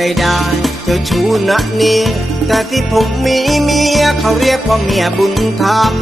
ไม่ได้ เจ้าชู้นะนี่แต่ที่ผมมีเมียเขาเรียกว่าเมียบุญธรรม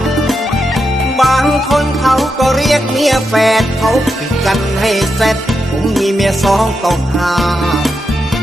บางคนเขาก็เรียกเมียแฝดเขาปิดกันให้เสร็จ ผมมีเมียสองต้องหา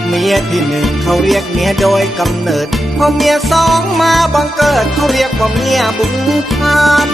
เมียที่หนึ่งเขาเรียกเมียโดยกำเนิดพอเมียสองมาบังเกิดเขาเรียกว่าเมียบุญธรรม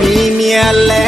มีเมียแล้ว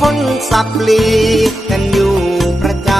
คนสับหลีกกันอยู่ประจ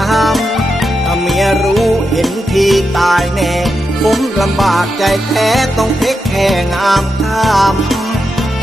ำถ้าเมียรู้เห็นทีตายแน่ ผมลำบากใจแท้ต้องเทคแค่งามข้าม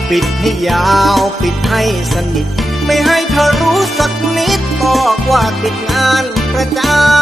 ปิดให้ยาวปิดให้สนิท ไม่ให้เธอรู้สักนิดบอกว่าติดงานประจำ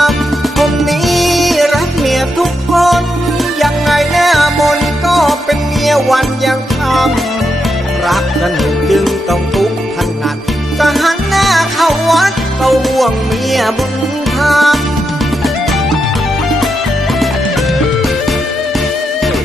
บ่วงเมียบุญธรรม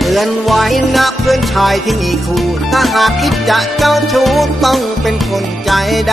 เตือนไว้นะเพื่อนชายที่มีคู่ถ้าหากคิดจะเจ้าชู้ต้องเป็นคนใจด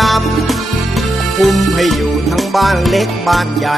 ำคุมให้อยู่ทั้งบ้านเล็กบ้านใหญ่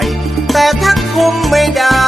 แต่ถ้าคุมไม่ได้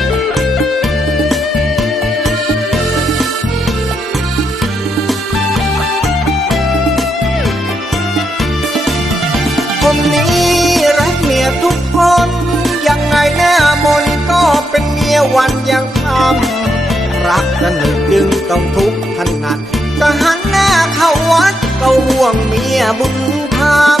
รักสนุกจึงต้องทุกข์ถนัดจะหันหน้าเข้าวัดก็ห่วงเมียบุญธรรม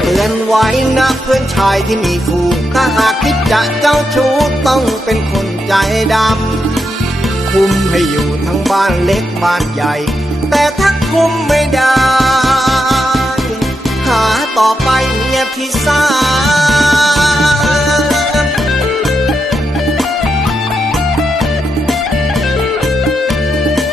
เตือนไว้นะเพื่อนชายที่มีคู่ ถ้าหากคิดจะเจ้าชู้ต้องเป็นคนใจดำ คุมให้อยู่ทั้งบ้านเล็กบ้านใหญ่ แต่ถ้าคุมไม่ได้ หาต่อไปเมียที่สา